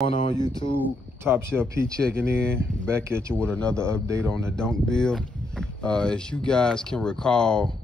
going on YouTube? Top Shelf P checking in. Back at you with another update on the donk build. Uh, as you guys can recall,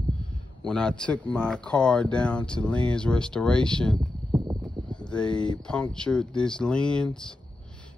when I took my car down to lens restoration, they punctured this lens,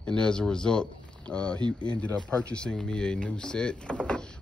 and as a result, uh, he ended up purchasing me a new set.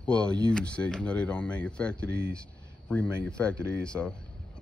Well, used set. You know they don't manufacture these, remanufacture these. So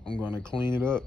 I'm gonna clean it up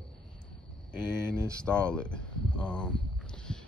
and install it. Um,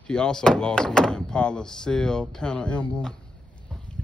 he also lost my Impala sail panel emblem.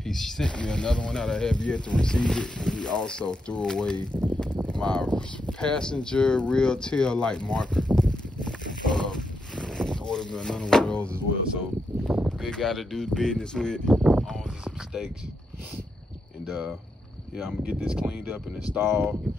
He sent me another one out. I have yet to receive it. And he also threw away my passenger rear tail light marker. Uh, ordered me another one of those as well. So good guy to do business with, owns his mistakes. And uh, yeah, I'm gonna get this cleaned up and installed.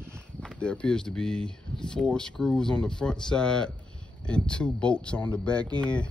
There appears to be four screws on the front side and two bolts on the back end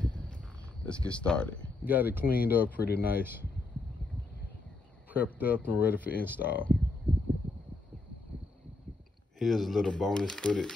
let's get started. Got it cleaned up pretty nice. Prepped up and ready for install. Here's a little bonus footage.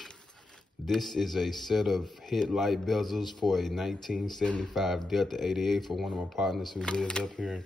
This is a set of headlight bezels for a 1975 Delta 88 for one of my partners who lives up here in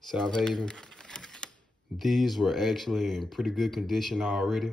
South Haven. These were actually in pretty good condition already,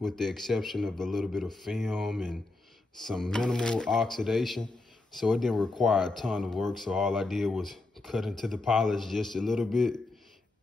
with the exception of a little bit of film and some minimal oxidation. So it didn't require a ton of work. So all I did was cut into the polish just a little bit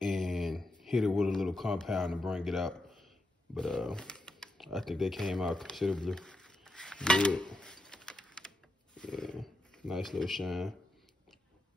and hit it with a little compound to bring it out. But uh, I think they came out considerably good. Yeah, nice little shine.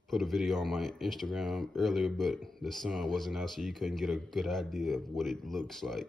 Put a video on my Instagram earlier, but the sun wasn't out, so you couldn't get a good idea of what it looks like.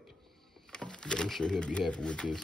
But I'm sure he'll be happy with this.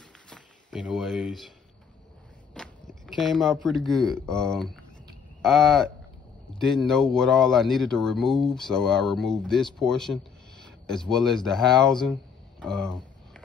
Anyways, came out pretty good. Um, I didn't know what all I needed to remove, so I removed this portion as well as the housing. Uh,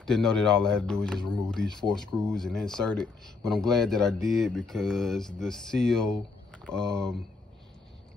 didn't know that all I had to do was just remove these four screws and insert it. But I'm glad that I did because the seal um,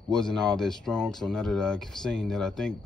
wasn't all that strong. So now that I've seen that, I think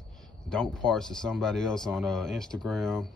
Donk Parts or somebody else on uh, Instagram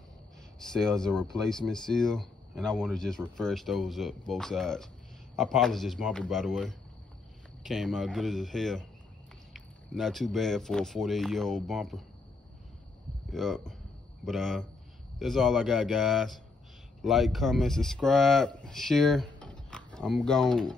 sells a replacement seal. And I want to just refresh those up, both sides. I polished this bumper, by the way. Came out good as hell. Not too bad for a 48 year old bumper. Yep. But uh, that's all I got, guys. Like, comment, subscribe, share. I'm going to